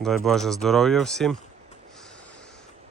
Дай Боже здоров'я всім.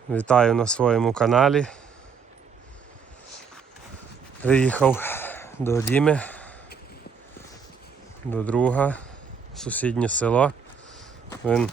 Вітаю на своєму каналі. Приїхав до Діми, до друга, сусіднє село. Він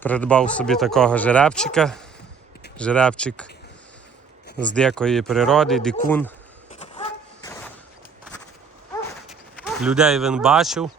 придбав собі такого жеребчика. Жеребчик з дикої природи, дикун. Людей він бачив.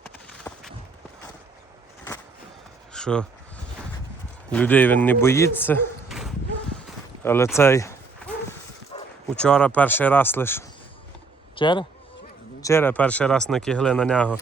Що людей він не боїться. Але цей учора перший раз лиш. Вчора? Вчора перший раз накигли на нього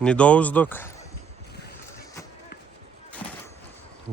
недоуздок.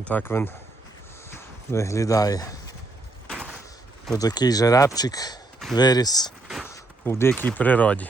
Так він виглядає. Отакий жеребчик виріс у дикій природі.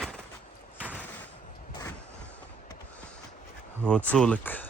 Гуцулик.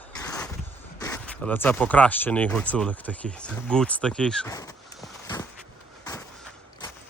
Але це покращений гуцулик такий. Це гуц такий, що.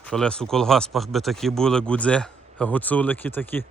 Колись у колгоспах би такі були гудзе, гуцулики такі.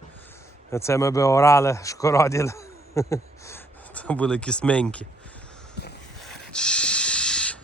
Це ми би орали, шкороділи. Це були кисменькі. Чш.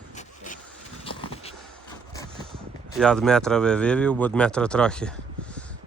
Я Дмитра вивів, бо Дмитро трохи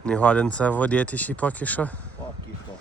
не годен це водити ще поки що. Поки що.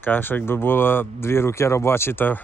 Каже, що якби було дві руки робочі, то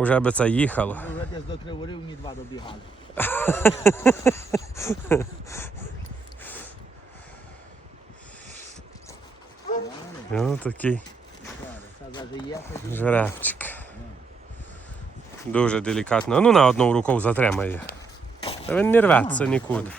вже би це їхало. Вже десь до Криворів ні два добігали. Ну такий жеребчик. Дуже делікатно. Ну на одну руку затримає. Та він не рветься нікуди.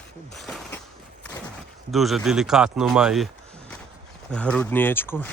Дуже делікатно має грудничку.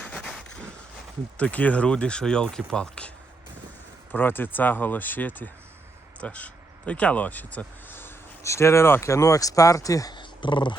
Такі груди, що йолки-палки. Проти цього лошити. Теж. Таке лоші це. 4 роки. Ну експерти. Пррр.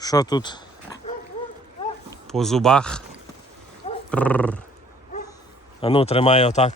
Що тут по зубах? Пррр. А ну тримай отак.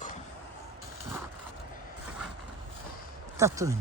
Та то ні.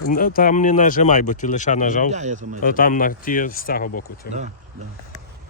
Ну, там не нажимай, бо ти лише нажав. Я, я А там на ті з цього боку тримай. Да,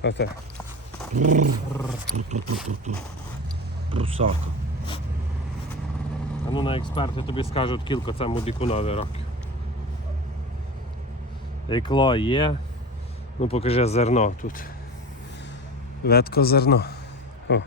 да. Отак. Русака. А ну на експерти тобі скажуть, кілько цьому дикунові років. Ікло є. Ну покажи зерно тут. Ветко зерно. О.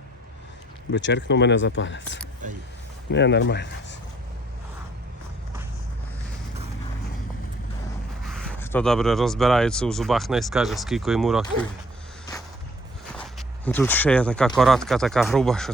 Би черкнув мене за палець. Не, нормально. Хто добре розбирається у зубах, не скаже, скільки йому років. Тут ще є така коротка, така груба, що.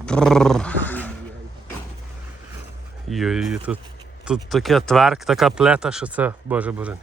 Йой, тут, тут таке тверк, така плета, що це, боже боже.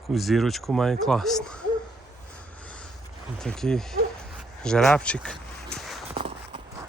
Таку зірочку має класно. Такий жеребчик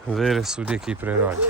виріс у дикій природі.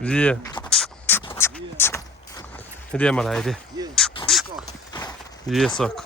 Є. Іди, мала, йди. Є сок.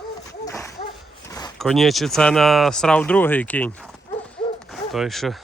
Коняче це насрав другий кінь. Той що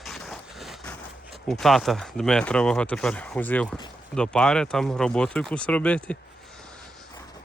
у тата Дмитрового тепер узяв до пари, там роботу якусь робити.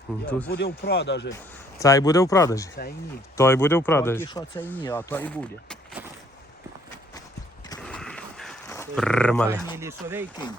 Ну, Тут. Буде в продажі. Цей буде в продажі. Це ні. Той буде в Поки продажі. що це ні, а то і буде. Файний лісовий кінь.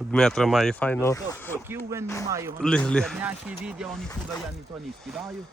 Дмитро має файно. То скоків він не має. Лі. Ніякі відео нікуди я ніто не скидаю.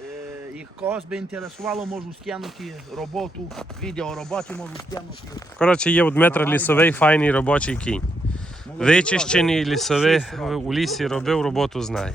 Е, І когось би інтересувало, можу скинути роботу, відео роботи можу скинути. Коротше, є у Дмитра лісовий файний робочий кінь. Вичищений лісовий у лісі робив роботу, знає.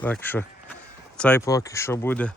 Так що цей поки що буде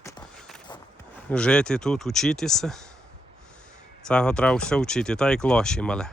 жити тут, учитися. Цього треба все вчити, та й клоші мале.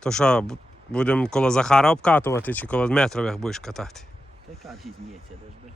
То що, будемо коло Захара обкатувати чи коло Дмитрових будеш катати? Така різниця, лиш би.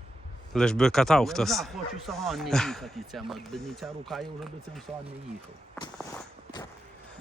Лиш би катав Я хтось. вже хочу сьогодні їхати цим, не ця рука, я вже би цим сьогодні їхав.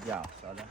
Ясно, але.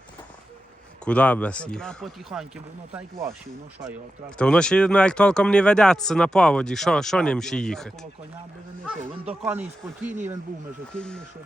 Куди без їх? треба потихоньку, бо ну так лошів, ну що його треба. Та воно ще ну, як толком не ведеться на поводі, що, що ним ще їхати? Коло коня би він не йшов. Він до коней спокійний, він був межокільний, що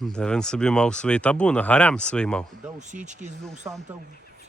Де він собі мав свій табун, а гарем свій мав. Дав січки з вівсам та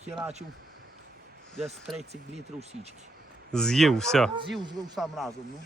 вхерачив. Десь 30 літрів січки. З'їв все. З'їв з вівсам разом, ну.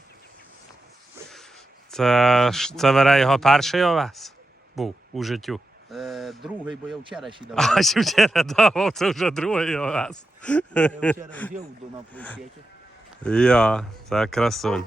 Це, ж- це бере його перший овес був у життю. Другий, бо я вчора ще давав. А ще вчора давав, це вже другий овес. Я вчора взяв до на просеті. Я, це красунь.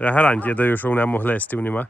Я гарантію даю, що в ньому глистів нема.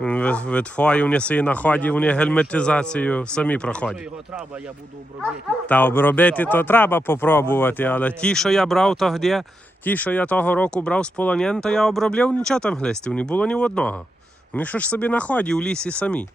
Від- вони свої наході, вони гельметизацію самі проходять. його треба, я буду обробляти. Та обробити то треба попробувати, але ті, що я брав тоді, ті, що я того року брав з полонен, то я обробляв, нічого там глистів, не було ні одного. Вони що ж собі на ході у лісі самі. Я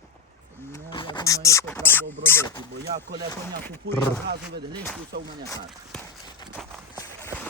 думаю, що треба обробити, бо я коли коня купую, одразу від глистів, це в мене так.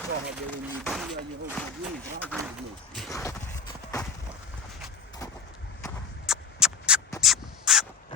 Того, де він не був, я його оброблю, зразу від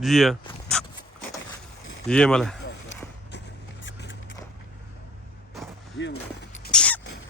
Є. Є, мале.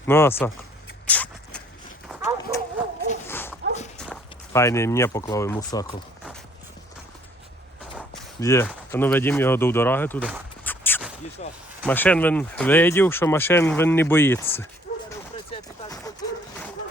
Ну, а сак. Файний мені поклав йому сокол. Є. А ну ведім його до дороги туди. Машин він видів, що машин він не боїться. Я в прицепі так спокійно їхав,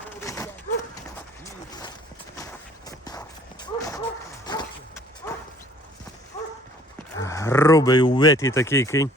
Грубий, увитий такий кінь.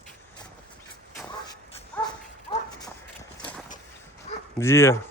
Є.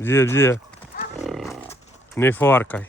Є, є. Не форкай.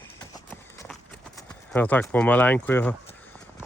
Отак помаленьку його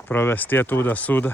провести туди-сюди.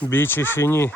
Більше ще ні.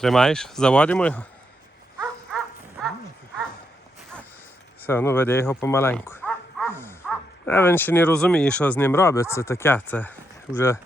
Тримаєш? Заводимо його. Все, ну веде його помаленьку. А він ще не розуміє, що з ним робить. Це таке, це вже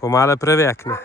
помале привикне.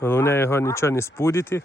Головне його нічого не спудити,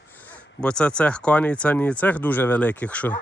бо це цех коней, це не цех дуже великих, що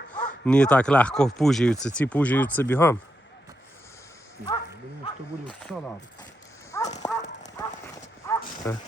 не так легко пужаються. Ці пужаються бігом. Думаю, що буде ладно.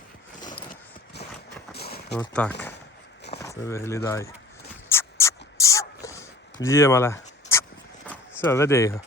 Отак. Це виглядає. Є. Все, веди його.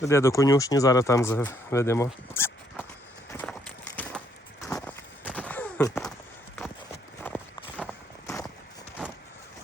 Веди до конюшні, зараз там заведемо.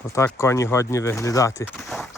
Отак коні годні виглядати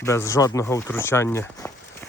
без жодного втручання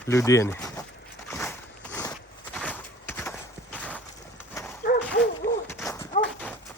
людини.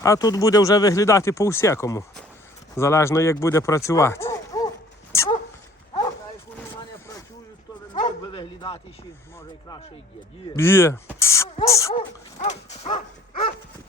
А тут буде вже виглядати по всякому. Залежно як буде працювати. Виглядати ще, може і краще. Є. Б'є.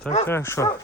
Таке що?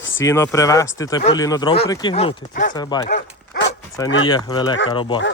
Сіно привезти та коліно дров прикигнути, це байк. Це не є велика робота.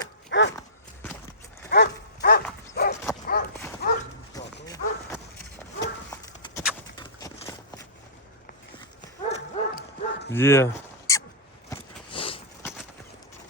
Є.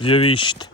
Є віщт.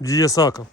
Є не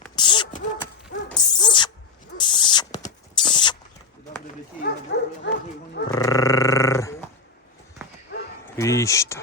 Віщт.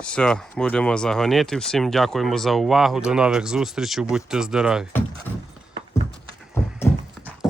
Все, будемо загонити. Всім дякуємо за увагу. До нових зустрічей. Будьте здорові.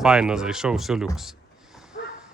Файно зайшов, все люкс.